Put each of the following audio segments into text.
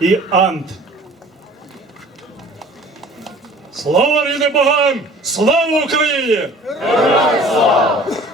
і Ант. Слава рідним богам! Слава Україні!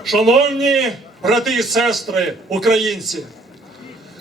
Шановні брати і сестри, українці!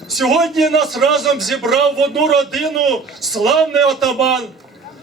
Сьогодні нас разом зібрав в одну родину славний отаман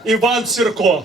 Іван Сірко.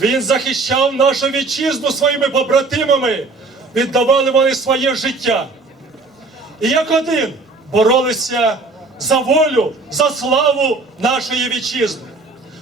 Він захищав нашу вітчизну своїми побратимами, віддавали вони своє життя. І як один боролися за волю, за славу нашої вітчизни.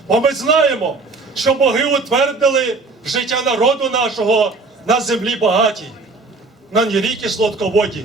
Бо ми знаємо, що боги утвердили життя народу нашого на землі багатій, на ній ріки сладководі,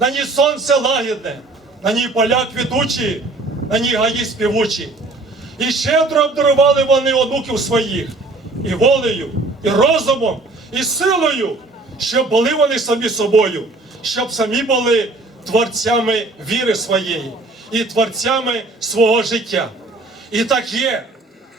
на ній сонце лагідне, на ній поля квітучі, на ній гаї співучі. І щедро обдарували вони онуків своїх і волею, і розумом, і силою, щоб були вони самі собою, щоб самі були творцями віри своєї і творцями свого життя. І так є.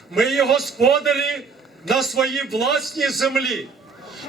Ми є господарі на своїй власній землі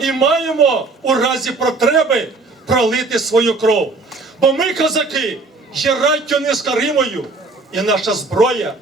і маємо у разі потреби пролити свою кров. Бо ми, козаки, є раттю нескаримою, і наша зброя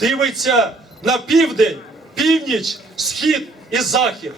дивиться на південь, північ, схід і захід.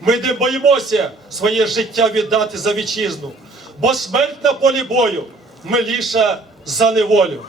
Ми не боїмося своє життя віддати за вітчизну, бо смерть на полі бою миліша за неволю.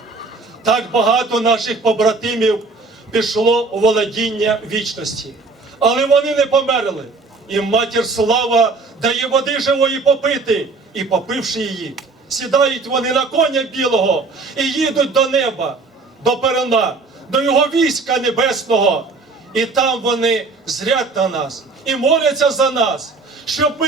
Так багато наших побратимів пішло у володіння вічності, але вони не померли. І матір слава дає води живої попити, і попивши її, сідають вони на коня білого і їдуть до неба, до перена, до його війська небесного. І там вони зрять на нас і моляться за нас, щоб ми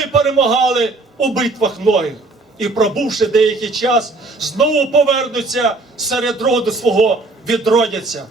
перемагали у битвах многих. І, пробувши деякий час, знову повернуться серед роду свого, відродяться.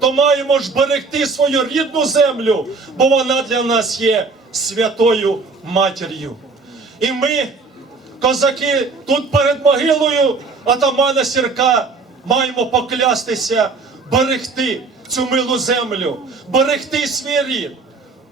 То маємо ж берегти свою рідну землю, бо вона для нас є святою матір'ю. І ми, козаки, тут перед могилою атамана Сірка маємо поклястися, берегти цю милу землю, берегти свій рід,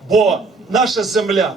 бо наша земля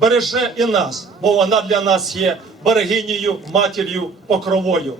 береже і нас, бо вона для нас є берегинею, матір'ю, покровою.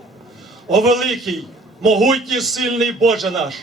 О великий, могутній, сильний Боже наш!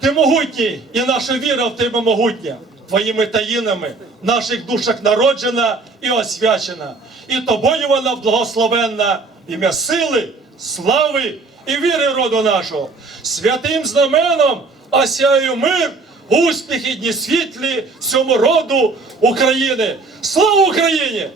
Ти могутній, і наша віра в тебе могутня. Твоїми таїнами в наших душах народжена і освячена. І тобою вона благословенна ім'я сили, слави і віри роду нашого. Святим знаменом осяю мир, успіх і дні світлі всьому роду України. Слава Україні!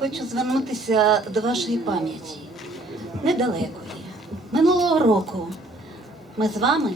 Хочу звернутися до вашої пам'яті недалекої. Минулого року ми з вами,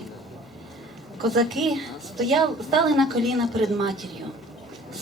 козаки, стояли, стали на коліна перед матір'ю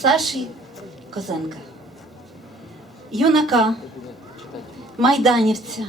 Саші Козенка, юнака, майданівця,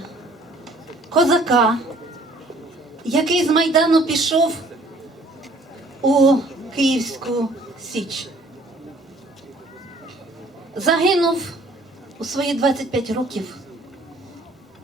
козака, який з Майдану пішов у Київську Січ. Загинув у свої 25 років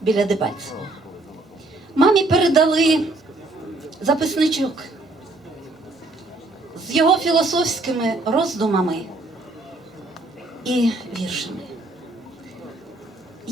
біля Дебальцева. Мамі передали записничок з його філософськими роздумами і віршами.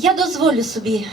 Я дозволю собі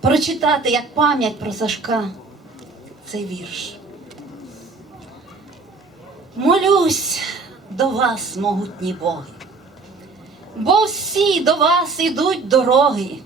прочитати як пам'ять про Сашка цей вірш. Молюсь до вас, могутні боги бо всі до вас ідуть дороги.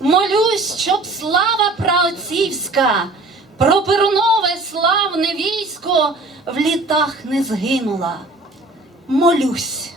Молюсь, щоб слава праотцівська, про перунове славне військо в літах не згинула. Молюсь,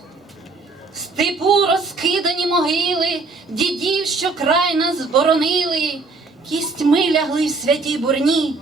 степу розкидані могили, дідів, що край нас боронили, кістьми лягли в святій бурні,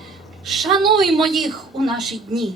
шануймо їх у наші дні,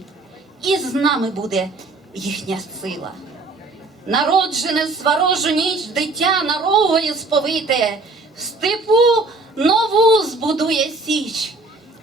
і з нами буде їхня сила. Народжене в сварожу ніч дитя наровує сповите, в степу нову збудує січ.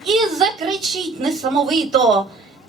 І закричить несамовито.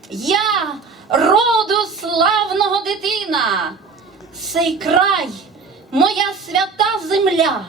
Я роду славного дитина, цей край, моя свята земля,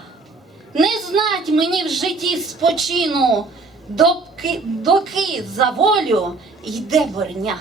не знать мені в житті спочину, доки, доки за волю йде борня.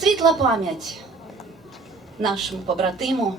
Світла пам'ять нашому побратиму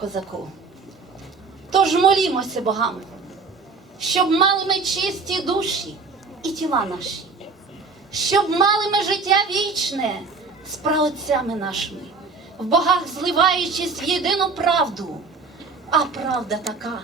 козаку. Тож молімося богам, щоб мали ми чисті душі і тіла наші, щоб мали ми життя вічне з праотцями нашими, в богах зливаючись в єдину правду. А правда така,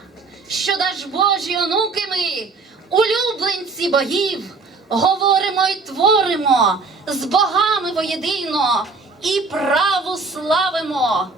що даж Божі онуки ми, улюбленці богів, говоримо й творимо з богами воєдино і праву славимо,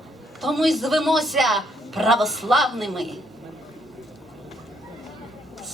тому й звемося православними.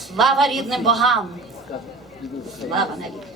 Слава рідним богам! Слава навіки!